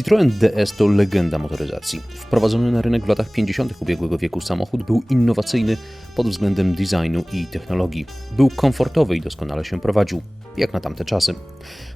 Citroën DS to legenda motoryzacji. Wprowadzony na rynek w latach 50. ubiegłego wieku samochód był innowacyjny pod względem designu i technologii. Był komfortowy i doskonale się prowadził, jak na tamte czasy.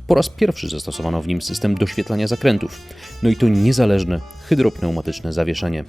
Po raz pierwszy zastosowano w nim system doświetlania zakrętów, no i to niezależne, hydropneumatyczne zawieszenie.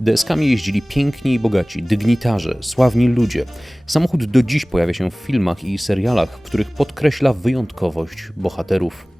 DS-kami jeździli piękni i bogaci, dygnitarze, sławni ludzie. Samochód do dziś pojawia się w filmach i serialach, w których podkreśla wyjątkowość bohaterów.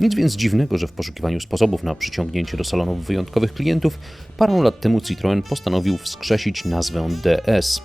Nic więc dziwnego, że w poszukiwaniu sposobów na przyciągnięcie do salonów wyjątkowych klientów, parę lat temu Citroën postanowił wskrzesić nazwę DS.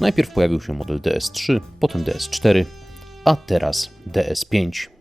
Najpierw pojawił się model DS3, potem DS4, a teraz DS5.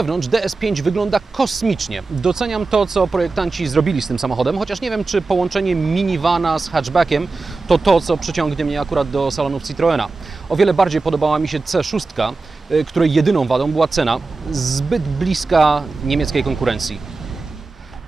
Zewnątrz DS5 wygląda kosmicznie. Doceniam to, co projektanci zrobili z tym samochodem, chociaż nie wiem, czy połączenie minivana z hatchbackiem to to, co przyciągnie mnie akurat do salonów Citroena. O wiele bardziej podobała mi się C6, y, której jedyną wadą była cena, zbyt bliska niemieckiej konkurencji.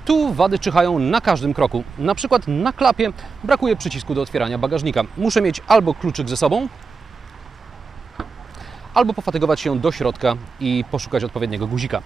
Tu wady czyhają na każdym kroku. Na przykład na klapie brakuje przycisku do otwierania bagażnika. Muszę mieć albo kluczyk ze sobą, albo pofatygować się do środka i poszukać odpowiedniego guzika.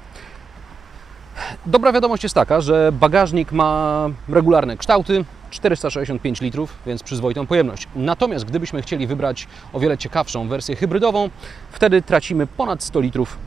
Dobra wiadomość jest taka, że bagażnik ma regularne kształty, 465 litrów, więc przyzwoitą pojemność. Natomiast gdybyśmy chcieli wybrać o wiele ciekawszą wersję hybrydową, wtedy tracimy ponad 100 litrów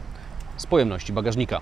z pojemności bagażnika.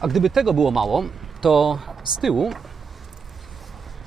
A gdyby tego było mało, to z tyłu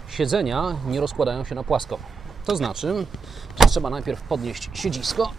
siedzenia nie rozkładają się na płasko. To znaczy, że trzeba najpierw podnieść siedzisko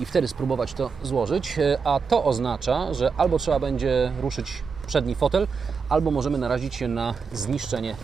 i wtedy spróbować to złożyć, e, a to oznacza, że albo trzeba będzie ruszyć przedni fotel, albo możemy narazić się na zniszczenie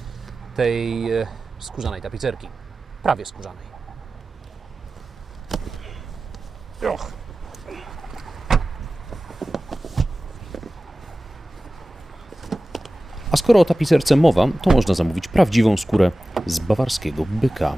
tej e, skórzanej tapicerki. Prawie skórzanej. Och. A skoro o tapicerce mowa, to można zamówić prawdziwą skórę z bawarskiego byka.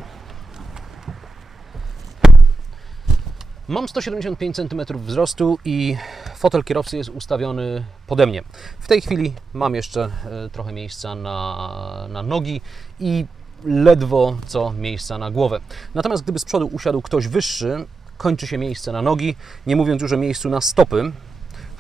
Mam 175 cm wzrostu i fotel kierowcy jest ustawiony pode mnie. W tej chwili mam jeszcze e, trochę miejsca na, na nogi i ledwo co miejsca na głowę. Natomiast gdyby z przodu usiadł ktoś wyższy, kończy się miejsce na nogi, nie mówiąc już o miejscu na stopy,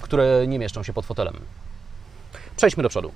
które nie mieszczą się pod fotelem. Przejdźmy do przodu.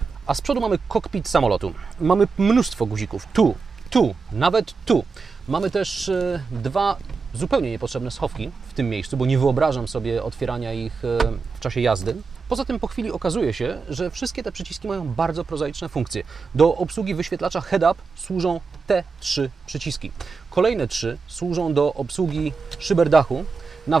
A z przodu mamy kokpit samolotu. Mamy mnóstwo guzików. Tu, tu, nawet tu. Mamy też e, dwa zupełnie niepotrzebne schowki w tym miejscu, bo nie wyobrażam sobie otwierania ich e, w czasie jazdy. Poza tym po chwili okazuje się, że wszystkie te przyciski mają bardzo prozaiczne funkcje. Do obsługi wyświetlacza head-up służą te trzy przyciski. Kolejne trzy służą do obsługi szyber dachu na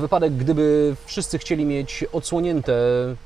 wypadek, gdyby wszyscy chcieli mieć odsłonięte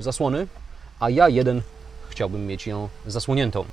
zasłony, a ja jeden chciałbym mieć ją zasłoniętą.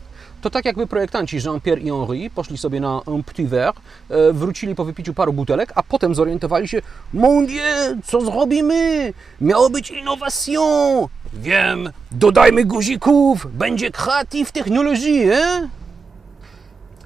To tak jakby projektanci Jean-Pierre i Henri poszli sobie na un petit verre, e, wrócili po wypiciu paru butelek, a potem zorientowali się Mon Dieu, co zrobimy? Miało być innowation! Wiem, dodajmy guzików, będzie creative technology, eh?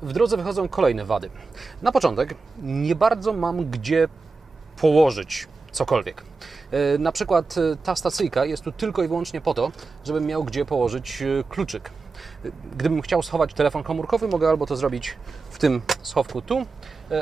W drodze wychodzą kolejne wady. Na początek nie bardzo mam gdzie położyć cokolwiek. E, Na przykład e, ta stacyjka jest tu tylko i wyłącznie po to, żebym miał gdzie położyć e, kluczyk. Gdybym chciał schować telefon komórkowy, mogę albo to zrobić w tym schowku tu,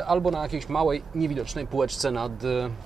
albo na jakiejś małej, niewidocznej półeczce nad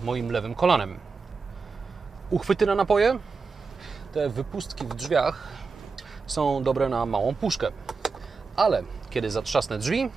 moim lewym kolanem. Uchwyty na napoje? Te wypustki w drzwiach są dobre na małą puszkę. Ale kiedy zatrzasnę drzwi,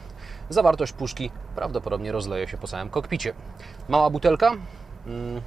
zawartość puszki prawdopodobnie rozleje się po całym kokpicie. Mała butelka? Mm,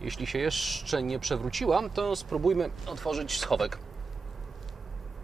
jeśli się jeszcze nie przewróciła, to spróbujmy otworzyć schowek.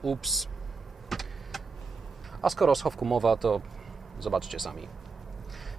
Ups. A skoro o schowku mowa, to zobaczcie sami.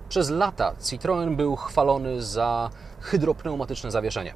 Przez lata Citroën był chwalony za hydropneumatyczne zawieszenie.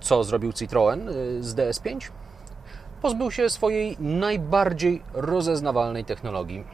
Co zrobił Citroën y, z DS5? Pozbył się swojej najbardziej rozeznawalnej technologii.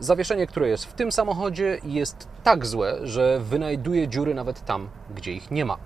Zawieszenie, które jest w tym samochodzie, jest tak złe, że wynajduje dziury nawet tam, gdzie ich nie ma.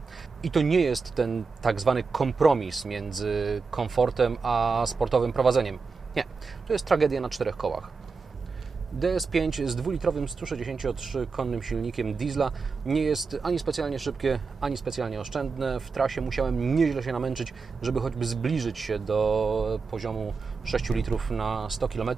I to nie jest ten tak zwany kompromis między komfortem a sportowym prowadzeniem. Nie, to jest tragedia na czterech kołach. DS5 z dwulitrowym 163-konnym silnikiem diesla nie jest ani specjalnie szybkie, ani specjalnie oszczędne. W trasie musiałem nieźle się namęczyć, żeby choćby zbliżyć się do poziomu 6 litrów na 100 km,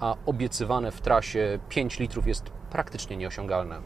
a obiecywane w trasie 5 litrów jest praktycznie nieosiągalne.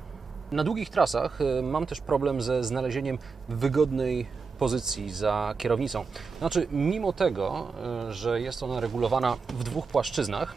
Na długich trasach y, mam też problem ze znalezieniem wygodnej pozycji za kierownicą. Znaczy, mimo tego, y, że jest ona regulowana w dwóch płaszczyznach,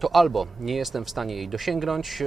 to albo nie jestem w stanie jej dosięgnąć, y,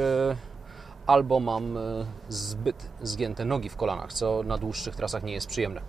albo mam y, zbyt zgięte nogi w kolanach, co na dłuższych trasach nie jest przyjemne.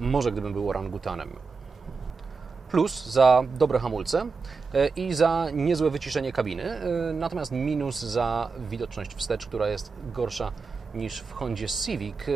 Może gdybym był orangutanem. Plus za dobre hamulce e, i za niezłe wyciszenie kabiny, e, natomiast minus za widoczność wstecz, która jest gorsza niż w Hondzie Civic, e,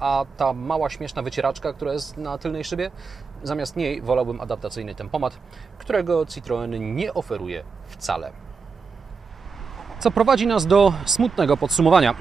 a ta mała śmieszna wycieraczka, która jest na tylnej szybie, zamiast niej wolałbym adaptacyjny tempomat, którego Citroën nie oferuje wcale. Co prowadzi nas do smutnego podsumowania.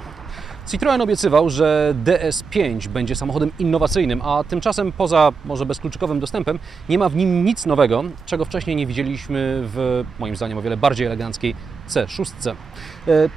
Citroën obiecywał, że DS5 będzie samochodem innowacyjnym, a tymczasem poza może bezkluczykowym dostępem nie ma w nim nic nowego, czego wcześniej nie widzieliśmy w moim zdaniem o wiele bardziej eleganckiej C6. E,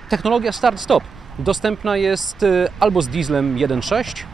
Technologia start-stop dostępna jest e, albo z dieslem 1.6,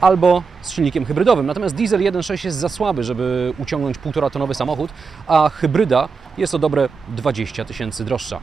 albo z silnikiem hybrydowym. Natomiast diesel 1.6 jest za słaby, żeby uciągnąć 1,5 tonowy samochód, a hybryda jest o dobre 20 tysięcy droższa.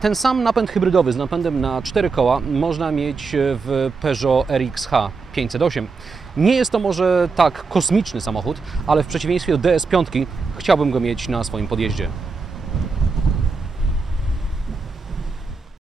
Ten sam napęd hybrydowy z napędem na 4 koła można mieć w Peugeot RXH 508. Nie jest to może tak kosmiczny samochód, ale w przeciwieństwie do DS5 chciałbym go mieć na swoim podjeździe.